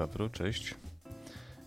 Wawro, cześć.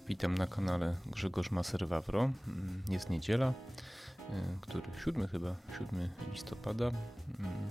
Witam na kanale Grzegorz Maser Wawro. Mm, jest niedziela, y, który 7 chyba, 7 listopada. Mm,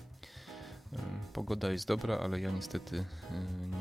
y, pogoda jest dobra, ale ja niestety y,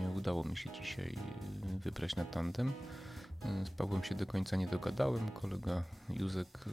nie udało mi się dzisiaj wybrać na tandem. Z Pawłem się do końca nie dogadałem. Kolega Józek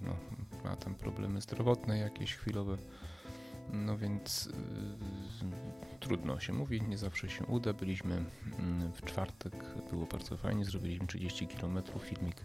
no, ma tam problemy zdrowotne jakieś chwilowe. No więc yy, trudno się mówi, nie zawsze się uda. Byliśmy yy, w czwartek, było bardzo fajnie, zrobiliśmy 30 km filmik.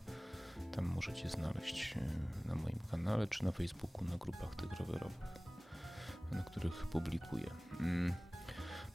Tam możecie znaleźć yy, na moim kanale czy na Facebooku, na grupach tych rowerowych, na których publikuję. Mm,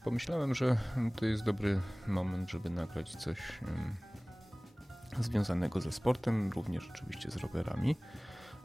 pomyślałem, że to jest dobry moment, żeby nagrać coś związanego ze sportem, również oczywiście z rowerami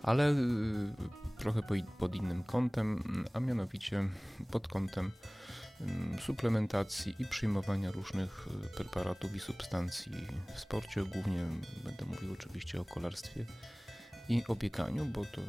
ale y, trochę pod innym kątem, a mianowicie pod kątem suplementacji i przyjmowania różnych y, preparatów i substancji w sporcie. Głównie będę mówił oczywiście o kolarstwie i o bo to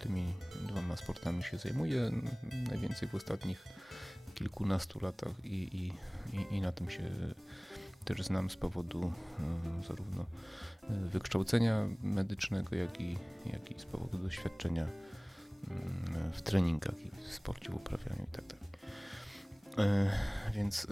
tymi dwoma sportami się zajmuję najwięcej w ostatnich kilkunastu latach i, i, i na tym się też znam z powodu e, zarówno e, wykształcenia medycznego, jak i, jak i z powodu doświadczenia mm, w treningach i w sporcie, w uprawianiu itd. Tak e, więc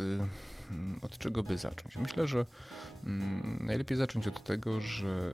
od czego by zacząć? Myślę, że mm, najlepiej zacząć od tego, że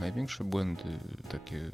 największe błędy takie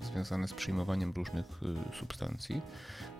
związane z przyjmowaniem różnych y, substancji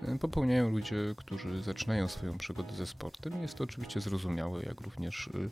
y, popełniają ludzie, którzy zaczynają swoją przygodę ze sportem. Jest to oczywiście zrozumiałe, jak również y,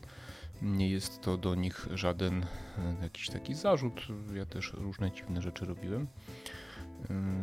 nie jest to do nich żaden jakiś taki zarzut. Ja też różne dziwne rzeczy robiłem,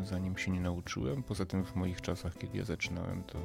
zanim się nie nauczyłem. Poza tym w moich czasach, kiedy ja zaczynałem, to,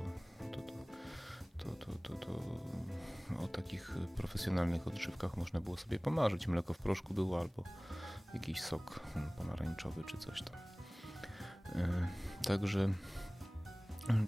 to, to to, to, to, to o takich profesjonalnych odżywkach można było sobie pomarzyć. Mleko w proszku było albo jakiś sok pomarańczowy czy coś tam. E, także,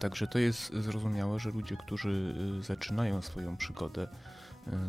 także to jest zrozumiałe, że ludzie, którzy y, zaczynają swoją przygodę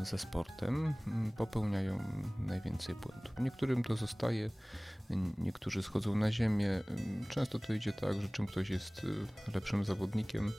y, ze sportem, popełniają najwięcej błędów. Niektórym to zostaje, niektórzy schodzą na ziemię. Często to idzie tak, że czym ktoś jest lepszym zawodnikiem,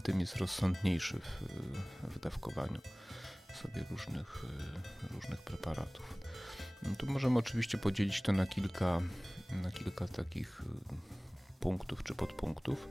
tym jest rozsądniejszy w, w dawkowaniu sobie różnych, różnych preparatów. Tu możemy oczywiście podzielić to na kilka, na kilka takich punktów czy podpunktów.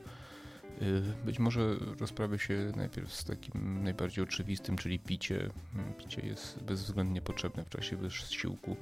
Być może rozprawię się najpierw z takim najbardziej oczywistym, czyli picie. Picie jest bezwzględnie potrzebne w czasie wysiłku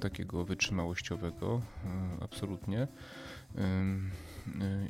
takiego wytrzymałościowego, absolutnie.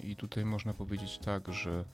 I tutaj można powiedzieć tak, że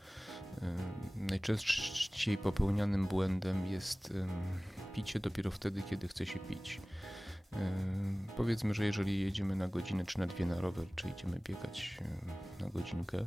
najczęściej popełnianym błędem jest picie dopiero wtedy, kiedy chce się pić. Powiedzmy, że jeżeli jedziemy na godzinę czy na dwie na rower, czy idziemy biegać na godzinkę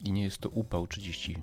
i nie jest to upał 30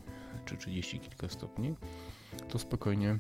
czy 30 kilka stopni, to spokojnie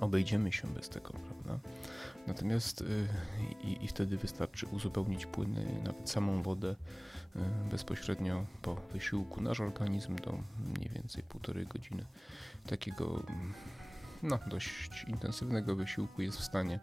obejdziemy się bez tego, prawda? Natomiast y, i, i wtedy wystarczy uzupełnić płyny, nawet samą wodę y, bezpośrednio po wysiłku. Nasz organizm do mniej więcej półtorej godziny takiego no, dość intensywnego wysiłku jest w stanie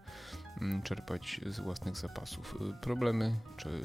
mm, czerpać z własnych zapasów. Y, problemy czy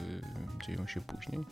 dzieją się później.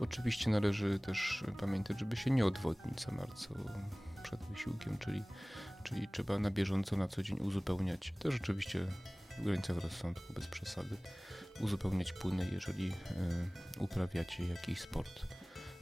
Oczywiście należy też pamiętać, żeby się nie odwodnić za bardzo przed wysiłkiem, czyli, czyli trzeba na bieżąco na co dzień uzupełniać, też oczywiście w granicach rozsądku, bez przesady, uzupełniać płyny, jeżeli y, uprawiacie jakiś sport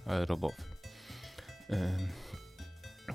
aerobowy. Y,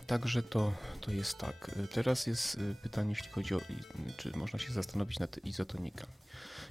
Także to, to jest tak. Teraz jest y, pytanie, jeśli chodzi o, czy można się zastanowić nad izotonikami.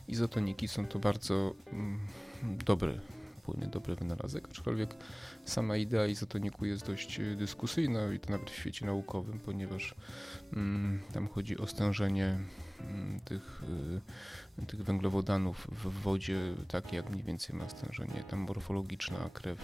Izotoniki są to bardzo mm, dobre płyny, dobry wynalazek, aczkolwiek sama idea izotoniku jest dość y, dyskusyjna i to nawet w świecie naukowym, ponieważ mm, tam chodzi o stężenie mm, tych, y, tych węglowodanów w wodzie, takie jak mniej więcej ma stężenie tam morfologiczne, krew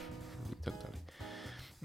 i tak dalej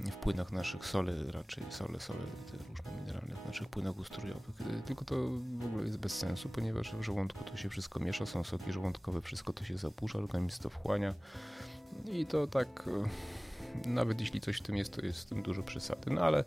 w płynach naszych, sole raczej, sole, sole, te różne mineralne w naszych płynach ustrojowych. Y, tylko to w ogóle jest bez sensu, ponieważ w żołądku to się wszystko miesza, są soki żołądkowe, wszystko to się zaburza, organizm to wchłania i to tak, y, nawet jeśli coś w tym jest, to jest w tym dużo przesady, no ale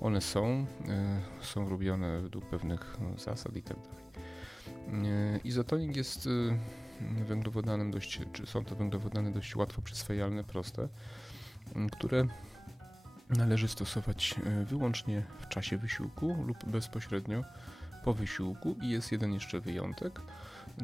one są, y, są robione według pewnych zasad i tak dalej. Izotonik jest węglowodanem dość, czy są to węglowodany dość łatwo przyswajalne, proste, które należy stosować e, wyłącznie w czasie wysiłku lub bezpośrednio po wysiłku i jest jeden jeszcze wyjątek,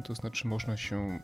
to znaczy można się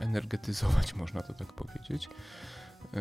energetyzować, można to tak powiedzieć, e,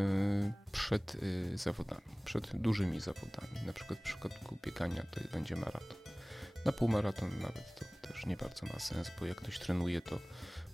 przed e, zawodami, przed dużymi zawodami. Na przykład w przypadku biegania to będzie maraton. Na półmaraton nawet to też nie bardzo ma sens, bo jak ktoś trenuje, to,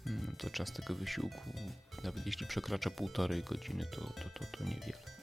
mm, to czas tego wysiłku, nawet jeśli przekracza półtorej godziny, to, to, to, to niewiele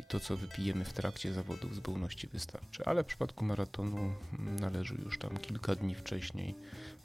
i to, co wypijemy w trakcie zawodów, zupełności wystarczy. Ale w przypadku maratonu należy już tam kilka dni wcześniej,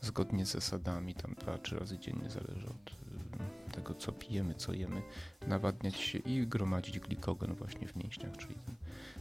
zgodnie z zasadami, tam dwa, trzy razy dziennie, zależy od y, tego, co pijemy, co jemy, nawadniać się i gromadzić glikogen właśnie w mięśniach, czyli ten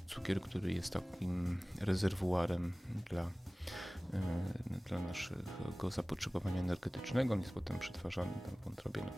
cukier, który jest takim rezerwuarem dla y, dla naszego zapotrzebowania energetycznego. On jest potem przetwarzany tam w wątrobie na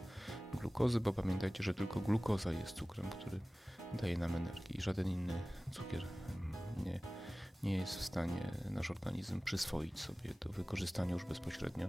glukozy, bo pamiętajcie, że tylko glukoza jest cukrem, który daje nam energię i żaden inny cukier mm, nie, nie jest w stanie nasz organizm przyswoić sobie do wykorzystania już bezpośrednio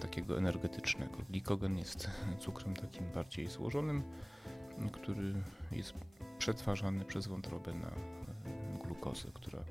takiego energetycznego. Glikogen jest cukrem takim bardziej złożonym, który jest przetwarzany przez wątrobę na e, glukozę, która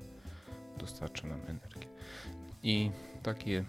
dostarcza nam energię. I takie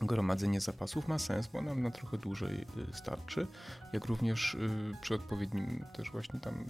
gromadzenie zapasów ma sens, bo nam na trochę dłużej y, starczy, jak również y, przy odpowiednim też właśnie tam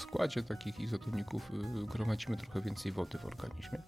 składzie takich izotoników y, gromadzimy trochę więcej wody w organizmie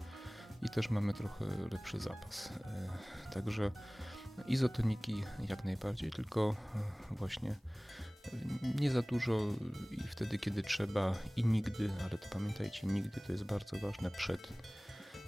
i też mamy trochę lepszy zapas. Także izotoniki jak najbardziej, tylko właśnie nie za dużo i wtedy, kiedy trzeba i nigdy, ale to pamiętajcie, nigdy to jest bardzo ważne przed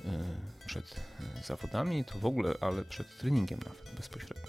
E, przed e, zawodami, to w ogóle, ale przed treningiem nawet bezpośrednio.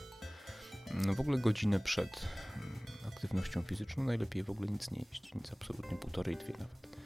No w ogóle godzinę przed mm, aktywnością fizyczną najlepiej w ogóle nic nie jeść, nic absolutnie półtorej, dwie nawet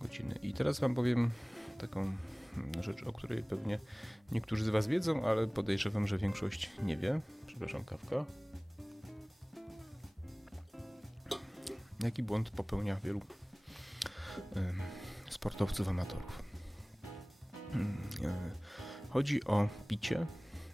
godziny. I teraz Wam powiem taką mm, rzecz, o której pewnie niektórzy z Was wiedzą, ale podejrzewam, że większość nie wie. Przepraszam, kawka. Jaki błąd popełnia wielu sportowców amatorów? Mm, e, chodzi o picie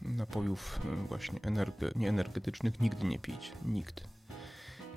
napojów e, właśnie energe, nieenergetycznych. Nigdy nie pić. Nigdy.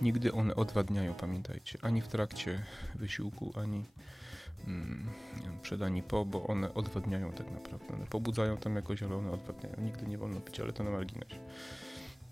Nigdy one odwadniają, pamiętajcie. Ani w trakcie wysiłku, ani mm, przed, ani po, bo one odwadniają tak naprawdę. One pobudzają tam jakoś, ale one odwadniają. Nigdy nie wolno pić, ale to na marginesie.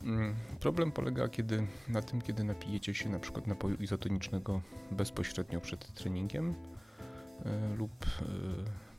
Mm, problem polega kiedy, na tym, kiedy napijecie się na przykład napoju izotonicznego bezpośrednio przed treningiem y, lub y,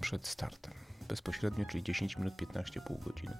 przed startem. Bezpośrednio, czyli 10 minut, 15, pół godziny,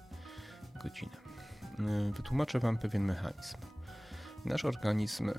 godzinę. Y, wytłumaczę Wam pewien mechanizm. Nasz organizm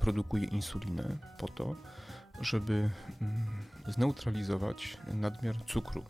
produkuje insulinę po to, żeby mm, zneutralizować nadmiar cukru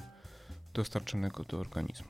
dostarczonego do organizmu.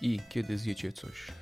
I kiedy zjecie coś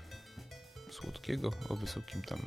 słodkiego o wysokim tam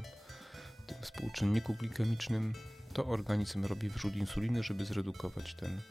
tym współczynniku glikemicznym, to organizm robi wrzut insuliny, żeby zredukować ten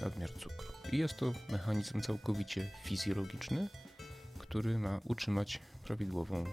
nadmiar cukru. I jest to mechanizm całkowicie fizjologiczny, który ma utrzymać prawidłową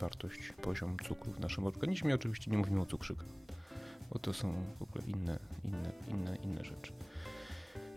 wartość, poziom cukru w naszym organizmie. Oczywiście nie mówimy o cukrzykach, bo to są w ogóle inne, inne, inne, inne rzeczy.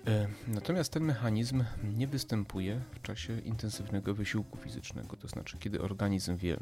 E, natomiast ten mechanizm nie występuje w czasie intensywnego wysiłku fizycznego, to znaczy kiedy organizm wie,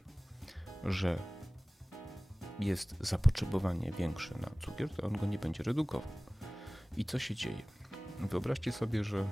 że jest zapotrzebowanie większe na cukier, to on go nie będzie redukował. I co się dzieje? Wyobraźcie sobie, że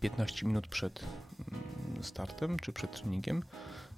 15 minut przed mm, startem czy przed treningiem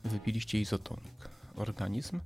wypiliście izotonik. Organizm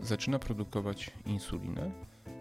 zaczyna produkować insulinę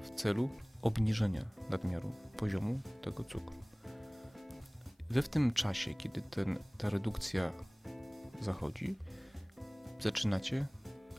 w celu obniżenia nadmiaru poziomu tego cukru. Wy w tym czasie, kiedy ten, ta redukcja zachodzi, zaczynacie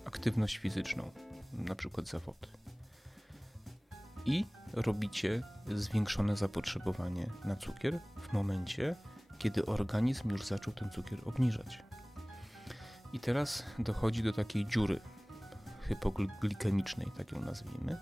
aktywność fizyczną, na przykład zawody. I robicie zwiększone zapotrzebowanie na cukier w momencie, kiedy organizm już zaczął ten cukier obniżać. I teraz dochodzi do takiej dziury hypoglikemicznej, tak ją nazwijmy,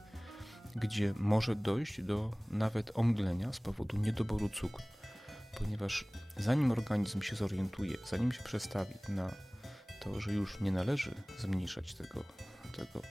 gdzie może dojść do nawet omdlenia z powodu niedoboru cukru. Ponieważ zanim organizm się zorientuje, zanim się przestawi na to, że już nie należy zmniejszać tego, tego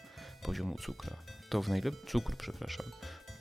poziomu cukra. To w najlepszym cukru, przepraszam.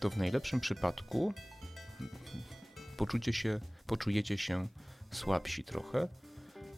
To w najlepszym przypadku poczucie się, poczujecie się słabsi trochę,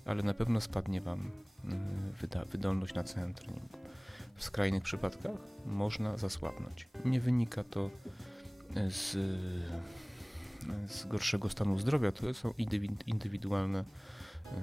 ale na pewno spadnie wam wyda, wydolność na całym treningu. w skrajnych przypadkach można zasłabnąć. Nie wynika to z, z gorszego stanu zdrowia, to są indywidualne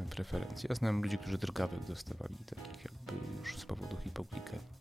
preferencje. Ja znam ludzi, którzy drgawek dostawali, takich jakby już z powodu hipoglikemii.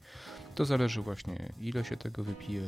To zależy właśnie ile się tego wypije,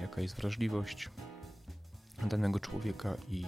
jaka jest wrażliwość danego człowieka i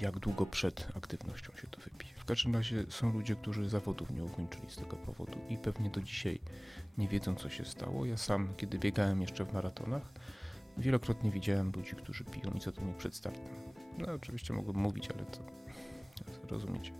jak długo przed aktywnością się to wypije. Każdym razie są ludzie, którzy zawodów nie ukończyli z tego powodu i pewnie do dzisiaj nie wiedzą, co się stało. Ja sam, kiedy biegałem jeszcze w maratonach, wielokrotnie widziałem ludzi, którzy piją izotonik przed startem. No oczywiście mogłem mówić, ale to rozumiecie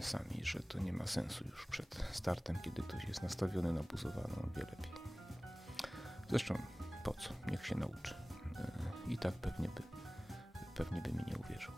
sami, że to nie ma sensu już przed startem, kiedy ktoś jest nastawiony na buzowaną, wie lepiej. Zresztą po co? Niech się nauczy. E, I tak pewnie by, pewnie by mi nie uwierzył.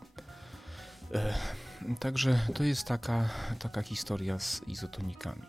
E, także to jest taka, taka historia z izotonikami.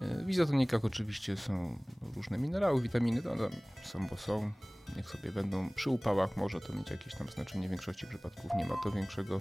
E, w izotonikach oczywiście są różne minerały, witaminy, no, są bo są, niech sobie będą. Przy upałach może to mieć jakieś tam znaczenie, w większości przypadków nie ma to większego,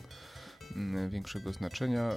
większego znaczenia. Y,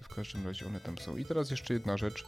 y, w każdym razie one tam są. I teraz jeszcze jedna rzecz.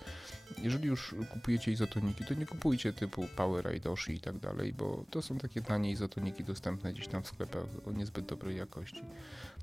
Jeżeli już kupujecie izotoniki, to nie kupujcie typu Power Aidoshi i tak dalej, bo to są takie tanie izotoniki dostępne gdzieś tam w sklepach o niezbyt dobrej jakości.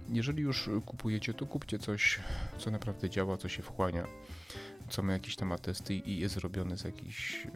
Jeżeli już kupujecie, to kupcie coś, co naprawdę działa, co się wchłania, co ma jakieś tam atesty i jest zrobione z jakichś y,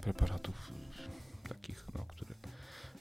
preparatów takich, no, które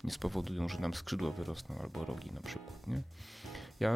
nie spowodują, że nam skrzydła wyrosną albo rogi na przykład. Nie? Ja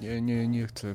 nie, nie, nie chcę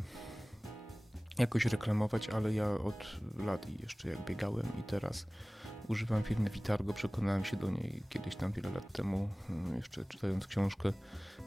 jakoś reklamować, ale ja od lat i jeszcze jak biegałem i teraz używam firmy Vitargo, przekonałem się do niej kiedyś tam wiele lat temu, mm, jeszcze czytając książkę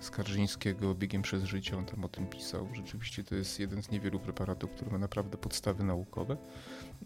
Skarżyńskiego Biegiem przez życie, on tam o tym pisał. Rzeczywiście to jest jeden z niewielu preparatów, który ma naprawdę podstawy naukowe.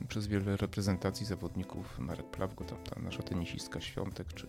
Przez wiele reprezentacji zawodników, Marek Plawgo, tam ta nasza tenisistka Świątek, czy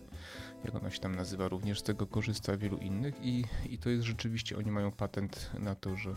jak ona się tam nazywa, również z tego korzysta, wielu innych i, i to jest rzeczywiście, oni mają patent na to, że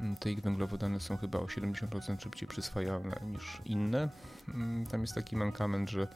mm, te ich węglowodany są chyba o 70% szybciej przyswajalne niż inne. Mm, tam jest taki mankament, że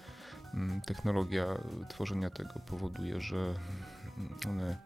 mm, technologia tworzenia tego powoduje, że one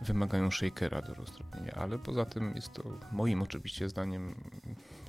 wymagają shakera do roztropnienia, ale poza tym jest to moim oczywiście zdaniem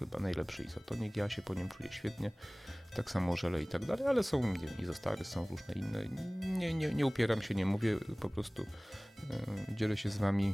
chyba najlepszy izotonik. Ja się po nim czuję świetnie. Tak samo żele i tak dalej, ale są nie izostary, są różne inne. Nie, nie, nie upieram się, nie mówię, po prostu e, dzielę się z wami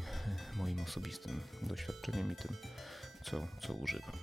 moim osobistym doświadczeniem i tym, co, co używam.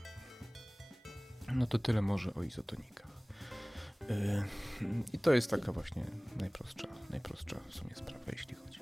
No to tyle może o izotonikach. E, I to jest taka właśnie najprostsza, najprostsza w sumie sprawa, jeśli chodzi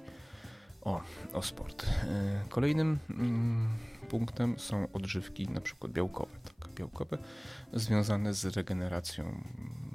o, o sport. E, kolejnym mm, punktem są odżywki, na przykład białkowe, tak, białkowe, związane z regeneracją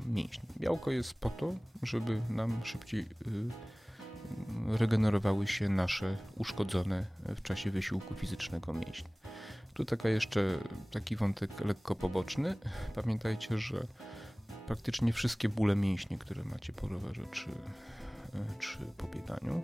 mięśni. Białko jest po to, żeby nam szybciej y, regenerowały się nasze uszkodzone w czasie wysiłku fizycznego mięśnie. Tu taka jeszcze taki wątek lekko poboczny. Pamiętajcie, że praktycznie wszystkie bóle mięśni, które macie po rowerze czy, czy po bieganiu,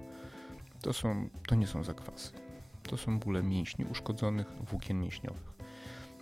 to, są, to nie są zakwasy. To są bóle mięśni uszkodzonych włókien mięśniowych.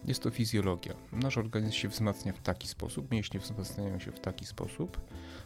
Jest to fizjologia. Nasz organizm się wzmacnia w taki sposób, mięśnie wzmacniają się w taki sposób,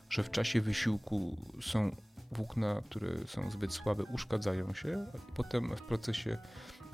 że w czasie wysiłku są włókna, które są zbyt słabe, uszkadzają się, a potem w procesie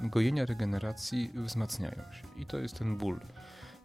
gojenia, regeneracji wzmacniają się. I to jest ten ból.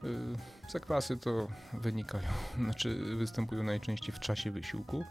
Y, zakwasy to wynikają, znaczy występują najczęściej w czasie wysiłku.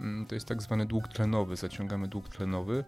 Mm, to jest tak zwany dług tlenowy, zaciągamy dług tlenowy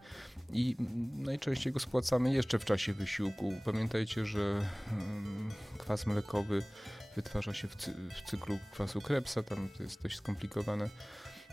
i najczęściej go spłacamy jeszcze w czasie wysiłku. Pamiętajcie, że mm, kwas mlekowy wytwarza się w, cyklu kwasu Krebsa, tam to jest dość skomplikowane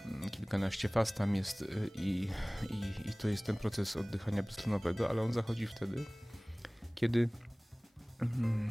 mm, kilkanaście faz tam jest y, i, i, i, to jest ten proces oddychania beztlenowego, ale on zachodzi wtedy, kiedy.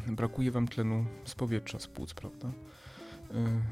Brakuje wam tlenu z powietrza, z płuc, prawda? Y,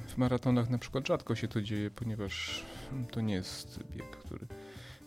w maratonach na przykład rzadko się to dzieje, ponieważ to nie jest bieg, który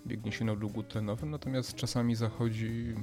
biegnie się na długu tlenowym, natomiast czasami zachodzi,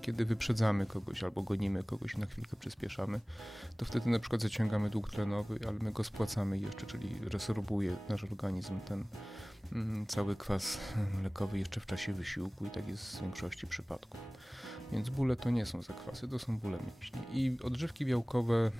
kiedy wyprzedzamy kogoś albo gonimy kogoś na chwilkę przyspieszamy, to wtedy na przykład zaciągamy dług tlenowy, ale my go spłacamy jeszcze, czyli resorbuje nasz organizm ten mm, cały kwas mlekowy jeszcze w czasie wysiłku i tak jest w większości przypadków. Więc bóle to nie są zakwasy, to są bóle mięśni. I odżywki białkowe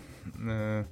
e,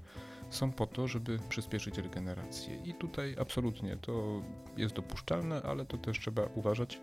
są po to, żeby przyspieszyć regenerację. I tutaj absolutnie to jest dopuszczalne, ale to też trzeba uważać,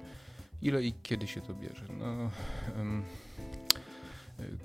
ile i kiedy się to bierze. No,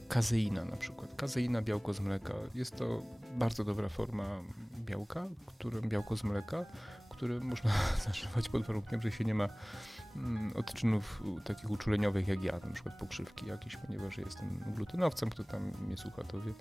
kazeina na przykład. Kazeina, białko z mleka. Jest to bardzo dobra forma białka, którym białko z mleka, które można zażywać pod warunkiem, że się nie ma odczynów takich uczuleniowych jak ja, na przykład pokrzywki jakieś, ponieważ jestem glutenowcem, kto tam mnie słucha to wie,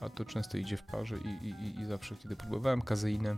a to często idzie w parze i, i, i zawsze kiedy próbowałem kazeinę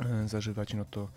e, zażywać, no to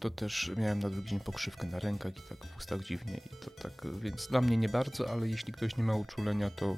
to też miałem na drugi dzień pokrzywkę na rękach i tak w ustach dziwnie i to tak, więc dla mnie nie bardzo, ale jeśli ktoś nie ma uczulenia, to,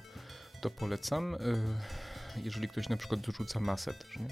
to polecam. E, jeżeli ktoś na przykład dorzuca masę też, nie?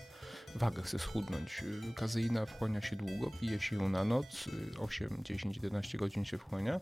Wagę chce schudnąć. Y, kazeina wchłania się długo, pije się ją na noc, 8, 10, 11 godzin się wchłania,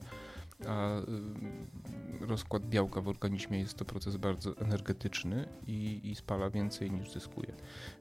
a y, rozkład białka w organizmie jest to proces bardzo energetyczny i, i spala więcej niż zyskuje.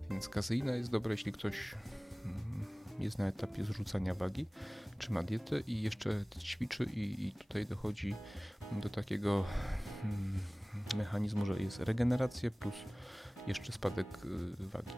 Więc kazeina jest dobra, jeśli ktoś mm, jest na etapie zrzucania wagi, czy ma dietę i jeszcze ćwiczy i, i tutaj dochodzi do takiego hmm, mechanizmu, że jest regeneracja plus jeszcze spadek y, wagi.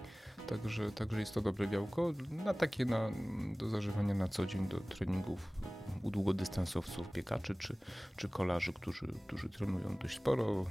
Także, także jest to dobre białko, na takie na, do zażywania na co dzień, do treningów u długodystansowców, biekaczy czy, czy kolarzy, którzy, którzy trenują dość sporo,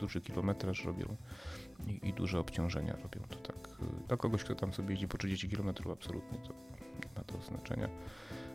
duży kilometraż robią i, i duże obciążenia robią. To tak dla kogoś, kto tam sobie jeździ po 30 km absolutnie to nie ma to znaczenia.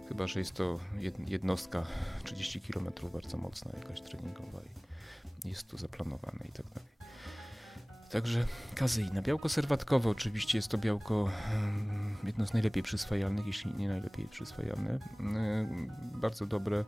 Chyba, że jest to jednostka 30 km bardzo mocna, jakaś treningowa i jest to zaplanowane i tak dalej. Także kazeina. Białko serwatkowe oczywiście jest to białko jedno z najlepiej przyswajalnych, jeśli nie najlepiej przyswajalne. Bardzo dobre,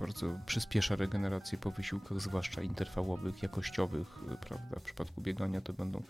bardzo przyspiesza regenerację po wysiłkach, zwłaszcza interwałowych, jakościowych. Prawda? W przypadku biegania to będą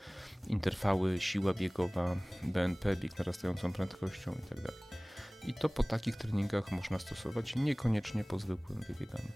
interwały, siła biegowa, BNP, bieg narastającą prędkością itd. Tak I to po takich treningach można stosować, niekoniecznie po zwykłym wybieganiu.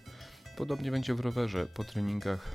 Podobnie będzie w rowerze, po treningach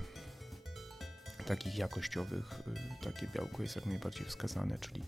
takich jakościowych y, takie białko jest jak najbardziej wskazane, czyli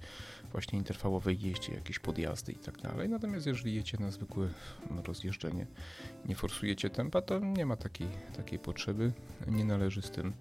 właśnie interwałowej jeździe, jakieś podjazdy i tak dalej. Natomiast jeżeli jecie na zwykłe rozjeżdżenie, nie forsujecie tempa, to nie ma takiej, takiej potrzeby, nie należy z tym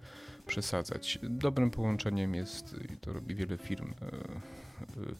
przesadzać. Dobrym połączeniem jest, i to robi wiele firm, y, y,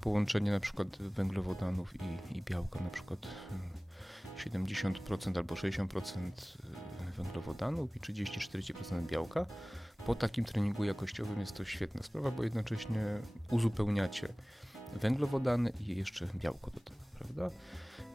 połączenie na przykład węglowodanów i, i białka, na przykład 70% albo 60% węglowodanów i 30-40% białka po takim treningu jakościowym jest to świetna sprawa, bo jednocześnie uzupełniacie węglowodany i jeszcze białko do tego, prawda?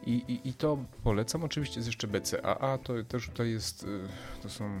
I, i, I to polecam. Oczywiście jest jeszcze BCAA, to też tutaj jest, y, to są, y, y,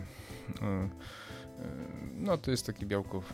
no to jest takie białko w,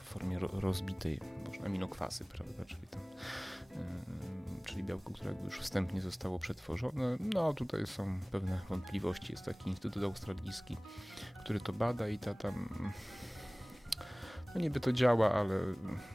formie rozbitej, można aminokwasy, prawda, czyli tam czyli białko, które już wstępnie zostało przetworzone. No tutaj są pewne wątpliwości. Jest taki Instytut Australijski, który to bada i ta tam no niby to działa, ale,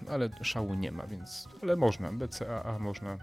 ale szału nie ma, więc ale można, BCAA można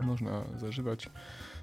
można zażywać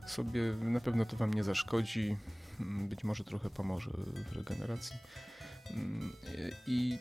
sobie, na pewno to wam nie zaszkodzi, być może trochę pomoże w regeneracji. I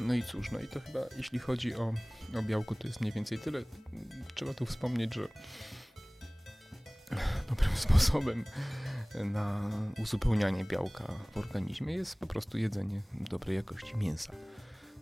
no i cóż, no i to chyba jeśli chodzi o, o białko, to jest mniej więcej tyle. Trzeba tu wspomnieć, że dobrym sposobem na uzupełnianie białka w organizmie jest po prostu jedzenie dobrej jakości mięsa.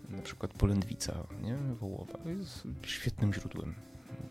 Na przykład polędwica nie? wołowa jest świetnym źródłem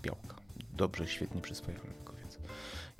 białka. Dobrze, świetnie przyswajalnego.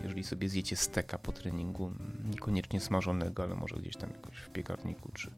Jeżeli sobie zjecie steka po treningu, niekoniecznie smażonego, ale może gdzieś tam jakoś w piekarniku, czy,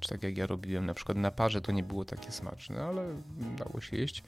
czy tak jak ja robiłem na przykład na parze, to nie było takie smaczne, ale dało się jeść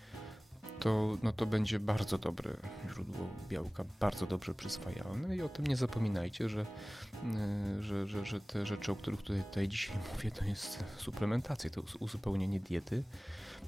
to, no to będzie bardzo dobre źródło białka, bardzo dobrze przyswajalne i o tym nie zapominajcie, że, e, że, że, że te rzeczy, o których tutaj, tutaj dzisiaj mówię, to jest suplementacja, to uzupełnienie diety,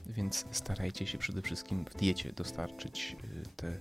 więc starajcie się przede wszystkim w diecie dostarczyć e, te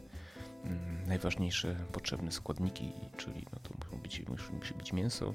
najważniejsze potrzebne składniki, czyli no to muszą być, musi być mięso,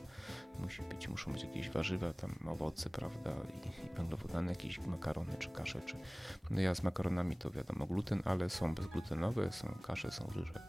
musi być, muszą być jakieś warzywa, tam owoce, prawda, i, i węglowodany, jakieś makarony czy kasze, czy no ja z makaronami to wiadomo gluten, ale są bezglutenowe, są kasze, są ryże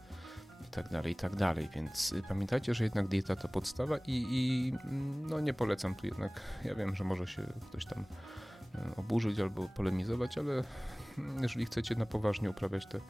i tak dalej, i tak dalej, więc y, pamiętajcie, że jednak dieta to podstawa i, i no nie polecam tu jednak, ja wiem, że może się ktoś tam oburzyć albo polemizować, ale jeżeli chcecie na poważnie uprawiać te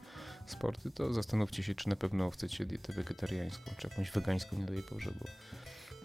sporty, to zastanówcie się, czy na pewno chcecie dietę wegetariańską, czy jakąś wegańską, nie daj Boże, bo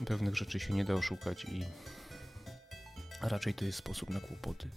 pewnych rzeczy się nie da oszukać i raczej to jest sposób na kłopoty.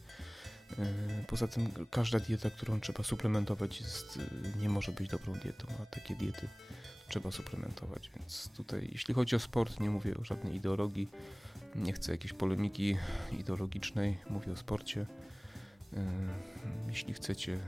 E, poza tym każda dieta, którą trzeba suplementować jest, e, nie może być dobrą dietą, a takie diety trzeba suplementować. Więc tutaj, jeśli chodzi o sport, nie mówię o żadnej ideologii, nie chcę jakiejś polemiki ideologicznej, mówię o sporcie. Jeśli chcecie,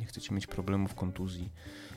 nie chcecie mieć problemów, kontuzji,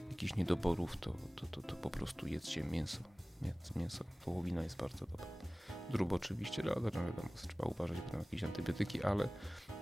jakichś niedoborów, to, to, to, to po prostu jedzcie mięso. Mięso, wołowina jest bardzo dobra. Drób oczywiście, ale no wiadomo, trzeba uważać, bo tam jakieś antybiotyki, ale,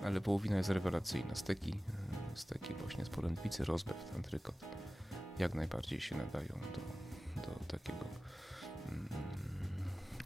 ale wołowina jest rewelacyjna. Steki, steki właśnie z polędwicy, rozbew, antrykot jak najbardziej się nadają do, do takiego um,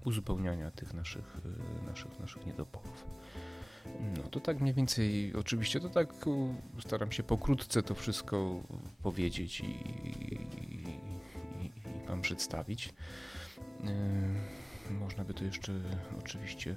uzupełniania tych naszych, y, naszych, naszych niedoborów. No to tak mniej więcej, oczywiście to tak staram się pokrótce to wszystko powiedzieć i, i, i, i Wam przedstawić. Yy, można by tu jeszcze oczywiście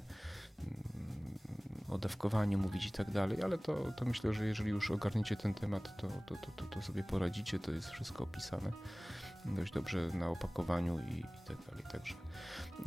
o dawkowaniu mówić i tak dalej, ale to, to myślę, że jeżeli już ogarniecie ten temat, to, to, to, to sobie poradzicie, to jest wszystko opisane dość dobrze na opakowaniu i, i tak dalej. Także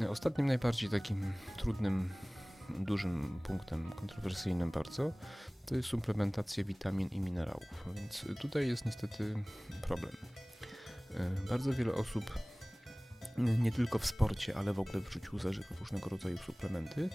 ostatnim najbardziej takim trudnym, dużym punktem, kontrowersyjnym bardzo, to jest suplementacja witamin i minerałów, więc tutaj jest niestety problem. Bardzo wiele osób nie tylko w sporcie, ale w ogóle w życiu zażywa różnego rodzaju suplementy,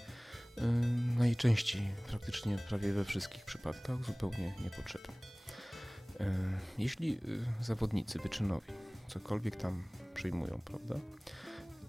najczęściej, praktycznie prawie we wszystkich przypadkach, zupełnie niepotrzebnie. Jeśli zawodnicy wyczynowi cokolwiek tam przyjmują, prawda?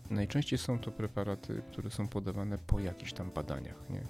Najczęściej są to preparaty, które są podawane po jakichś tam badaniach, nie?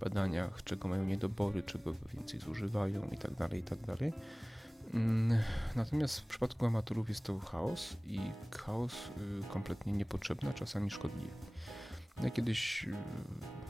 Badaniach, czego mają niedobory, czego więcej zużywają i tak dalej, i tak dalej. Natomiast w przypadku amatorów jest to chaos i chaos y, kompletnie niepotrzebny, a czasami szkodliwy. Ja kiedyś y,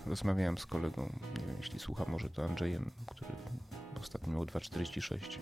rozmawiałem z kolegą, nie wiem, jeśli słucha może to Andrzejem, który ostatnio miał 2,46 y,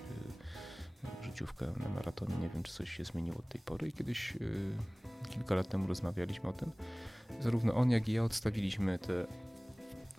życiówkę na maratonie. Nie wiem, czy coś się zmieniło od tej pory. I kiedyś y, kilka lat temu rozmawialiśmy o tym. Zarówno on, jak i ja odstawiliśmy te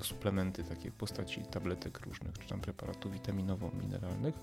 suplementy takie w postaci tabletek różnych, czy tam preparatów witaminowo-mineralnych.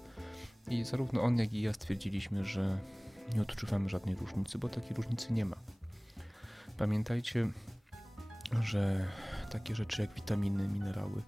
I zarówno on, jak i ja stwierdziliśmy, że nie odczuwamy żadnej różnicy, bo takiej różnicy nie ma. Pamiętajcie, że takie rzeczy jak witaminy, minerały,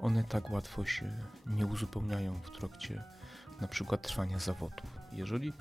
one tak łatwo się nie uzupełniają w trakcie na przykład trwania zawodów. Jeżeli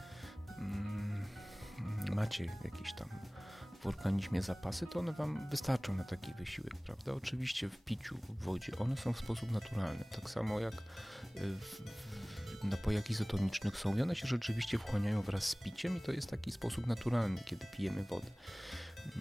mm, macie jakieś tam w organizmie zapasy, to one Wam wystarczą na taki wysiłek, prawda? Oczywiście w piciu, w wodzie, one są w sposób naturalny, tak samo jak w, w napojach izotonicznych są i one się rzeczywiście wchłaniają wraz z piciem i to jest taki sposób naturalny, kiedy pijemy wodę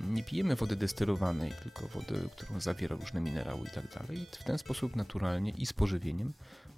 nie pijemy wody destylowanej, tylko wody, którą zawiera różne minerały i tak dalej. I w ten sposób naturalnie i z pożywieniem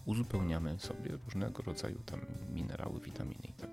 uzupełniamy sobie różnego rodzaju tam minerały, witaminy i tak.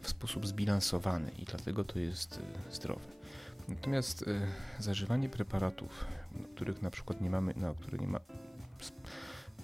W sposób zbilansowany i dlatego to jest y, zdrowe. Natomiast y, zażywanie preparatów, których na przykład nie mamy, na które nie ma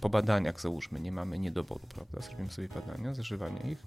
po badaniach załóżmy, nie mamy niedoboru, prawda? Zrobimy sobie badania, zażywanie ich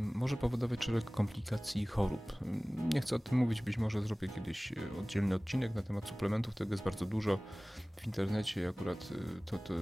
może powodować szereg komplikacji i chorób. Nie chcę o tym mówić, być może zrobię kiedyś e, oddzielny odcinek na temat suplementów, tego jest bardzo dużo w internecie. Akurat e, to, to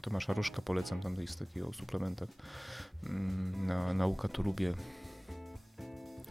Tomasza Rożka polecam, tam jest takiego o suplementach na Nauka to lubię.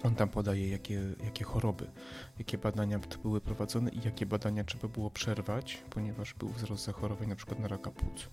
On tam podaje, jakie, jakie choroby, jakie badania były prowadzone i jakie badania trzeba było przerwać, ponieważ był wzrost zachorowań na przykład na raka płuc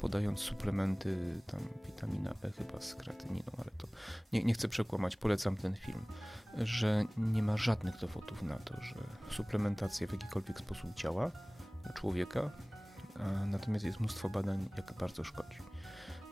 podając suplementy, tam witamina E chyba z kreatyniną, ale to nie, nie chcę przekłamać, polecam ten film, że nie ma żadnych dowodów na to, że suplementacja w jakikolwiek sposób działa u człowieka, natomiast jest mnóstwo badań, jak bardzo szkodzi.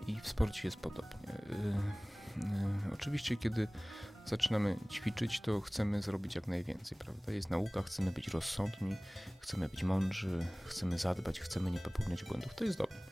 I w sporcie jest podobnie. Yy, yy, oczywiście, kiedy zaczynamy ćwiczyć, to chcemy zrobić jak najwięcej, prawda? Jest nauka, chcemy być rozsądni, chcemy być mądrzy, chcemy zadbać, chcemy nie popełniać błędów. To jest dobre.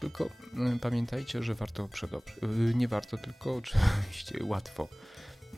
Tylko y, pamiętajcie, że warto przedobrzyć. Y, nie warto, tylko oczywiście łatwo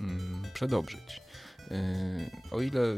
mm, przedobrzyć. Y, o ile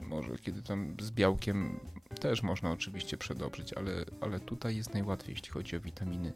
może kiedy tam z białkiem też można oczywiście przedobrzyć, ale, ale tutaj jest najłatwiej, jeśli chodzi o witaminy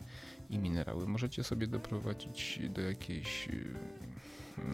i minerały. Możecie sobie doprowadzić do jakiejś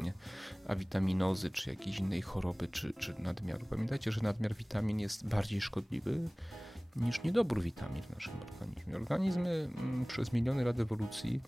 nie, awitaminozy, czy jakiejś innej choroby, czy, czy nadmiaru. Pamiętajcie, że nadmiar witamin jest bardziej szkodliwy niż niedobór witamin w naszym organizmie. Organizmy mm, przez miliony lat ewolucji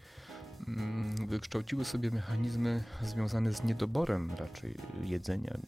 mm, wykształciły sobie mechanizmy związane z niedoborem raczej jedzenia,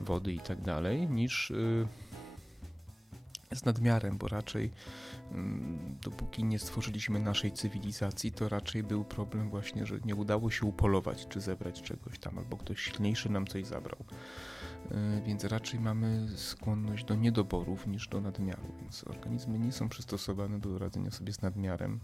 wody i tak dalej, niż y, z nadmiarem, bo raczej mm, dopóki nie stworzyliśmy naszej cywilizacji, to raczej był problem właśnie, że nie udało się upolować czy zebrać czegoś tam, albo ktoś silniejszy nam coś zabrał. E, więc raczej mamy skłonność do niedoborów niż do nadmiaru, więc organizmy nie są przystosowane do radzenia sobie z nadmiarem,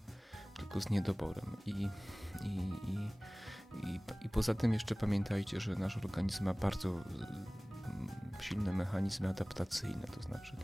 tylko z niedoborem. I, i, i, i, i poza tym jeszcze pamiętajcie, że nasz organizm ma bardzo silne mechanizmy adaptacyjne, to znaczy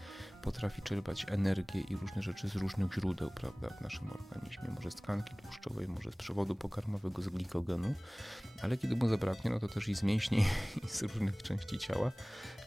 potrafi czerpać energię i różne rzeczy z różnych źródeł prawda, w naszym organizmie. Może z tkanki tłuszczowej, może z przewodu pokarmowego, z glikogenu, ale kiedy mu zabraknie, no to też i z mięśni, i z różnych części ciała.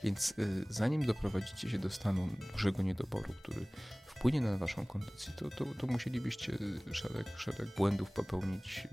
Więc y, zanim doprowadzicie się do stanu dużego niedoboru, który wpłynie na waszą kondycję, to, to, to musielibyście szereg, szereg błędów popełnić,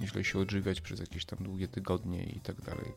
yy, źle się odżywiać przez jakieś tam długie tygodnie i tak dalej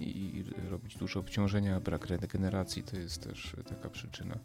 i robić dużo obciążenia, brak regeneracji to jest też taka przyczyna.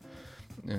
Yy,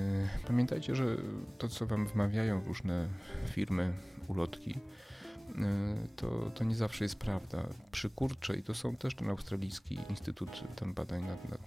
pamiętajcie, że to co wam wmawiają różne firmy, ulotki, yy, to, to nie zawsze jest prawda. Przy kurcze, i to są też ten australijski Instytut tam badań nad, nad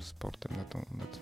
sportem, nad, tą, nad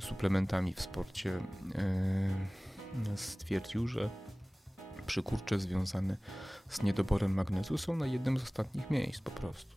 suplementami w sporcie e, stwierdził, że przykurcze związane z niedoborem magnezu są na jednym z ostatnich miejsc po prostu.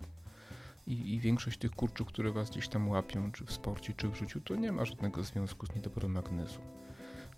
I, I, większość tych kurczów, które was gdzieś tam łapią, czy w sporcie, czy w życiu, to nie ma żadnego związku z niedoborem magnezu.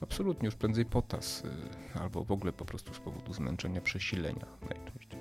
Absolutnie, już prędzej potas, y, albo w ogóle po prostu z powodu zmęczenia, przesilenia najczęściej.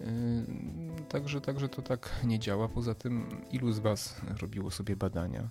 Y, także, także to tak nie działa. Poza tym, ilu z was robiło sobie badania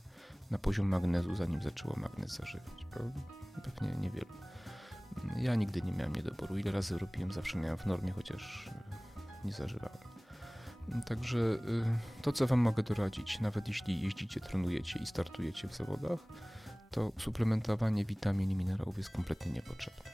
na poziom magnezu, zanim zaczęło magnez zażywać. Pewnie niewielu. Ja nigdy nie miałem niedoboru. Ile razy robiłem, zawsze miałem w normie, chociaż nie zażywałem. Także y, to, co Wam mogę doradzić, nawet jeśli jeździcie, trenujecie i startujecie w zawodach, to suplementowanie witamin i minerałów jest kompletnie niepotrzebne.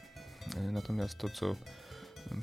Y, natomiast to, co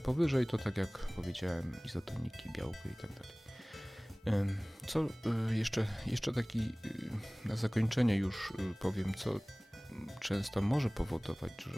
powyżej, to tak jak powiedziałem, izotoniki, białko i tak dalej. Co y, jeszcze, jeszcze taki na zakończenie już y, powiem, co często może powodować, że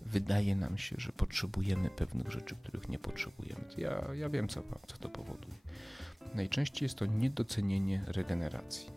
wydaje nam się, że potrzebujemy pewnych rzeczy, których nie potrzebujemy. Ja, ja wiem, co, co to powoduje. Najczęściej jest to niedocenienie regeneracji.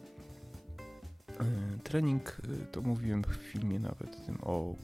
Trening, to mówiłem w filmie nawet tym o,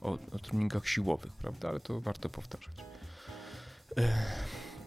o, o treningach siłowych, prawda, ale to warto powtarzać.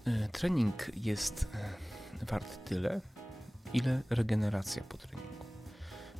E, trening jest e, wart tyle, ile regeneracja po treningu.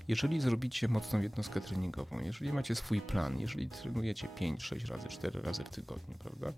Jeżeli zrobicie mocną jednostkę treningową, jeżeli macie swój plan, jeżeli trenujecie 5, 6 razy, 4 razy w tygodniu, prawda?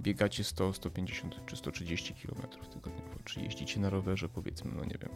Biegacie 100, 150 czy 130 km tygodniowo, czy jeździcie na rowerze, powiedzmy, no nie wiem,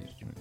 jeździmy,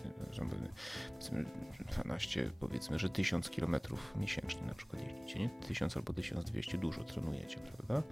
powiedzmy 12, powiedzmy, że 1000 km miesięcznie na przykład jeździcie, nie? 1000 albo 1200, dużo trenujecie, prawda?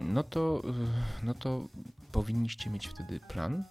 no to, no to powinniście mieć wtedy plan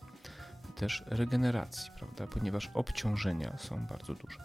też regeneracji, prawda? Ponieważ obciążenia są bardzo duże.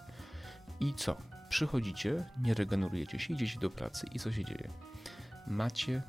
I co? Przychodzicie, nie regenerujecie się, idziecie do pracy i co się dzieje? Macie,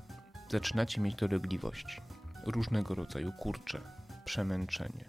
zaczynacie mieć dolegliwości różnego rodzaju, kurcze, przemęczenie,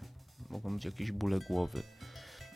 mogą być jakieś bóle głowy,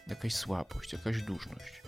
jakaś słabość, jakaś duszność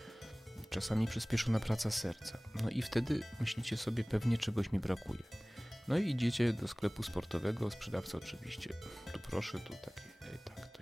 czasami przyspieszona praca serca. No i wtedy myślicie sobie, pewnie czegoś mi brakuje. No i idziecie do sklepu sportowego, sprzedawca oczywiście, tu proszę, tu takie,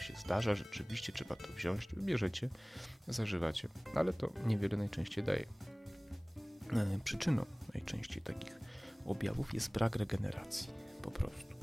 tak, się zdarza, rzeczywiście trzeba to wziąć, bierzecie, zażywacie, ale to niewiele najczęściej daje. E, przyczyną najczęściej takich objawów jest brak regeneracji, po prostu.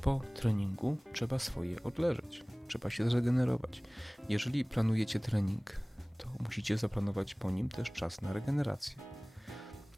Po treningu trzeba swoje odleżeć, trzeba się zregenerować. Jeżeli planujecie trening to musicie zaplanować po nim też czas na regenerację.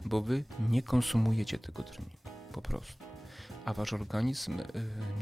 Bo wy nie konsumujecie tego treningu, po prostu. A wasz organizm, y,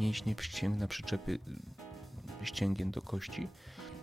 mięśnie ścięgna, przyczepy ścięgien do kości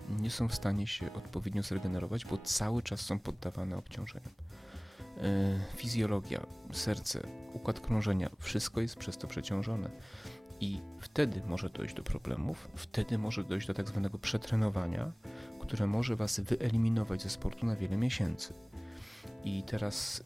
nie są w stanie się odpowiednio zregenerować, bo cały czas są poddawane obciążeniom. Y, fizjologia, serce, układ krążenia, wszystko jest przez to przeciążone. I wtedy może dojść do problemów, wtedy może dojść do tak zwanego przetrenowania, które może Was wyeliminować ze sportu na wiele miesięcy. I teraz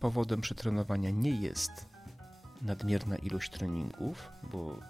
powodem przetrenowania nie jest nadmierna ilość treningów, bo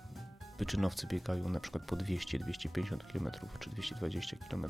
wyczynowcy biegają na przykład po 200-250 km czy 220 km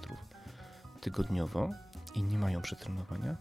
tygodniowo i nie mają przetrenowania,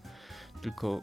tylko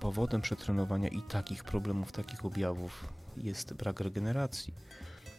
powodem przetrenowania i takich problemów, takich objawów jest brak regeneracji.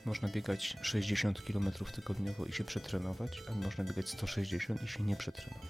Można biegać 60 km tygodniowo i się przetrenować, a można biegać 160 i się nie przetrenować.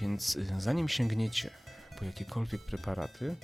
Więc y, zanim sięgniecie po jakiekolwiek preparaty,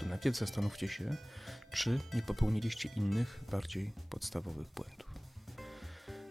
to najpierw zastanówcie się, czy nie popełniliście innych, bardziej podstawowych błędów.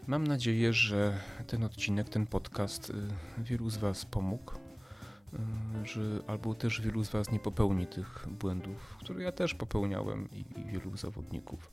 Mam nadzieję, że ten odcinek, ten podcast y, wielu z Was pomógł, y, że albo też wielu z Was nie popełni tych błędów, które ja też popełniałem i, i wielu zawodników.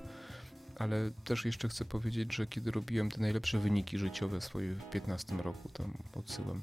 Ale też jeszcze chcę powiedzieć, że kiedy robiłem te najlepsze wyniki życiowe swoje w 15 roku, tam odsyłam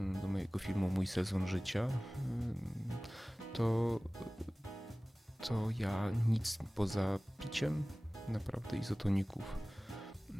y, do mojego filmu Mój sezon życia, to, to ja nic poza piciem naprawdę izotoników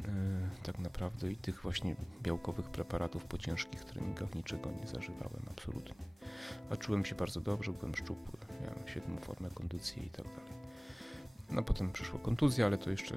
E, tak naprawdę i tych właśnie białkowych preparatów po ciężkich treningach niczego nie zażywałem absolutnie. A czułem się bardzo dobrze, byłem szczupły, miałem świetną formę kondycji i tak dalej. No potem przyszła kontuzja, ale to jeszcze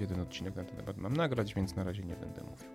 jeden odcinek na ten temat mam nagrać, więc na razie nie będę mówił,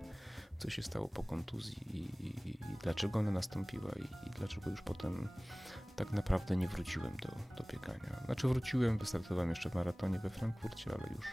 co się stało po kontuzji i, i, i dlaczego ona nastąpiła i, i, dlaczego już potem tak naprawdę nie wróciłem do, do biegania. Znaczy wróciłem, wystartowałem jeszcze w maratonie we Frankfurcie, ale już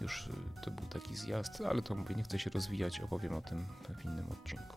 już y, to był taki zjazd, ale to mówię, nie chcę się rozwijać, opowiem o tym w innym odcinku.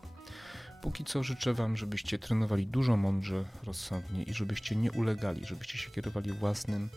Póki co życzę Wam, żebyście trenowali dużo mądrze, rozsądnie i żebyście nie ulegali, żebyście się kierowali własnym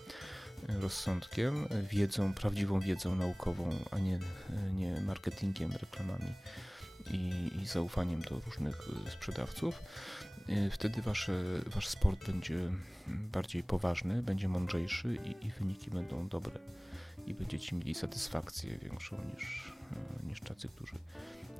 rozsądkiem, wiedzą, prawdziwą wiedzą naukową, a nie, y, nie marketingiem, reklamami i, i zaufaniem do różnych sprzedawców. Wtedy wasze, wasz sport będzie bardziej poważny, będzie mądrzejszy i, i wyniki będą dobre i będziecie mieli satysfakcję większą niż, e, niż tacy, którzy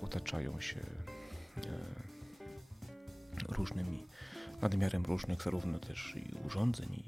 otaczają się różnymi, nadmiarem różnych zarówno też i urządzeń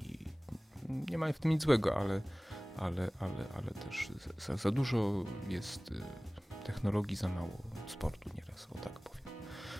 nie ma w tym nic złego, ale, ale, ale, ale też za, za dużo jest e, technologii, za mało sportu nieraz, o tak powiem.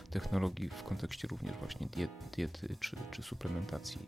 Technologii w kontekście również właśnie diet, diety czy, czy suplementacji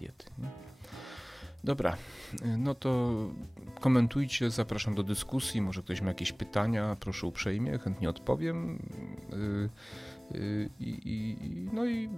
diety. Nie? Dobra, no to komentujcie, zapraszam do dyskusji, może ktoś ma jakieś pytania, proszę uprzejmie, chętnie odpowiem. Y, y, I, i, no i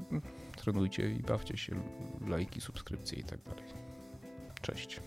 trenujcie i bawcie się, lajki, subskrypcje i tak dalej. Cześć.